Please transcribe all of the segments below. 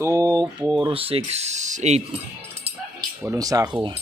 2, 4, 6, 8. Walong sako.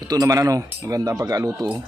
Ito naman ano, maganda ang pagkaluto. oh.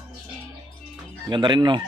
Maganda rin no.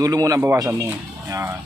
Dulo muna ang bawasan mo. Yan.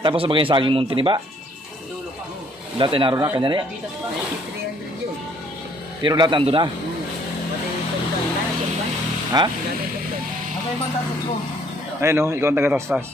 Tapos yung saging mong tiniba. Dulo pa. Lahat ay naroon na, kanya na yan. Dito pa. 300 yun. Pero lahat nandun na. Ha? Ayun o, ikaw ang taga-tastas.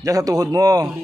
Diyan sa tuhod mo.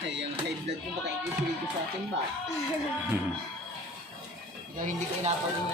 Ay, yung high blood ko baka ikisilig ko sa akin ba? Hindi ko inapal yung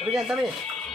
Tabi yan, tabi.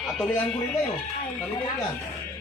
At tuloyan ko rin kayo. Tabi kayo yan.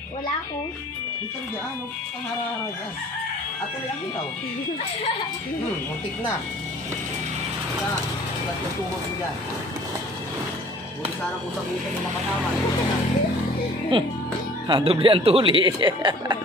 Wala ako. Dito rin yan, ano? Pangara-hara yan. At tuloyan ko daw. Hmm, muntik na. Sa, ba't yung tuhod mo dyan? Buli sana kung sabihin mo makasama. Ha, doble ang tuli.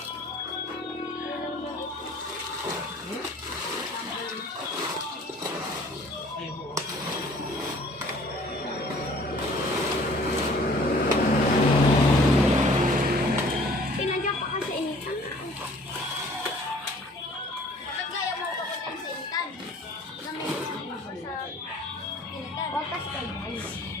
guys.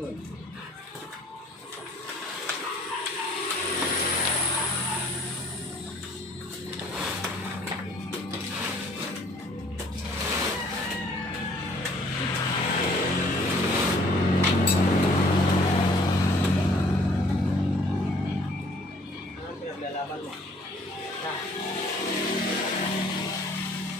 look.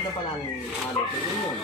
Maganda pala ng ano yun.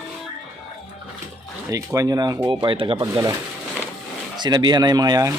Eh, kuha nyo na ang kuupay, tagapagdala. Sinabihan na yung mga yan.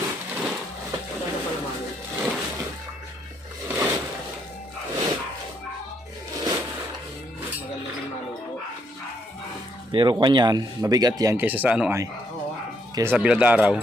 Pero kuha yan, mabigat yan kaysa sa ano ay. Oo. Kaysa sa bilad araw.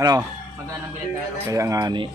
Ano? Maganda ang bilet tayo. Kaya nga ni.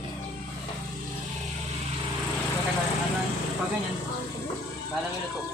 Pag ganyan, parang ito.